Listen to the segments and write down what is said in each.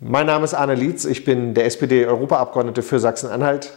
Mein Name ist Arne Lietz, ich bin der SPD-Europaabgeordnete für Sachsen-Anhalt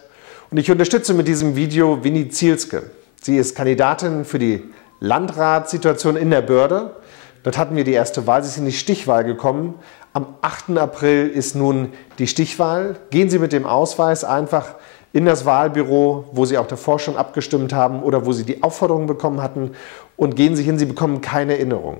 und ich unterstütze mit diesem Video Winnie Zielske. Sie ist Kandidatin für die Landratssituation in der Börde. Dort hatten wir die erste Wahl, sie ist in die Stichwahl gekommen. Am 8. April ist nun die Stichwahl. Gehen Sie mit dem Ausweis einfach in das Wahlbüro, wo Sie auch davor schon abgestimmt haben oder wo Sie die Aufforderung bekommen hatten und gehen Sie hin, Sie bekommen keine Erinnerung.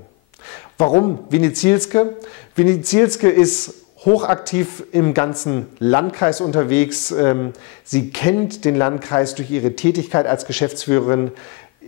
Warum Winnie Zielske? Winnie Zielske ist hochaktiv im ganzen Landkreis unterwegs. Ähm, sie kennt den Landkreis durch ihre Tätigkeit als Geschäftsführerin,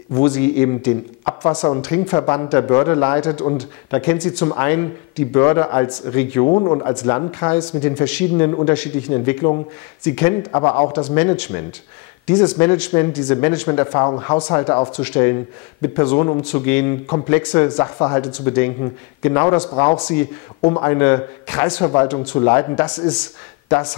wo sie eben den Abwasser- und Trinkverband der Börde leitet. Und da kennt sie zum einen die Börde als Region und als Landkreis mit den verschiedenen unterschiedlichen Entwicklungen. Sie kennt aber auch das Management. Dieses Management, diese Managementerfahrung, Haushalte aufzustellen, mit Personen umzugehen, komplexe Sachverhalte zu bedenken, genau das braucht sie, um eine Kreisverwaltung zu leiten. Das ist das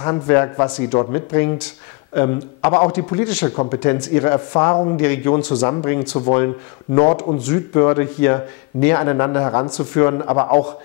Handwerk, was sie dort mitbringt. Ähm, aber auch die politische Kompetenz, ihre Erfahrungen, die Region zusammenbringen zu wollen, Nord- und Südbörde hier näher aneinander heranzuführen, aber auch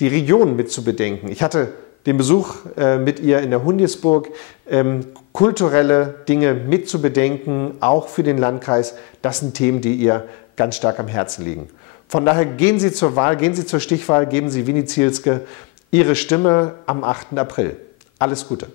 die Region mit zu bedenken. Ich hatte den Besuch äh, mit ihr in der Hundisburg, ähm, kulturelle Dinge mit zu bedenken, auch für den Landkreis. Das sind Themen, die ihr ganz stark am Herzen liegen. Von daher gehen Sie zur Wahl, gehen Sie zur Stichwahl, geben Sie Winnie Zielske Ihre Stimme am 8. April. Alles Gute.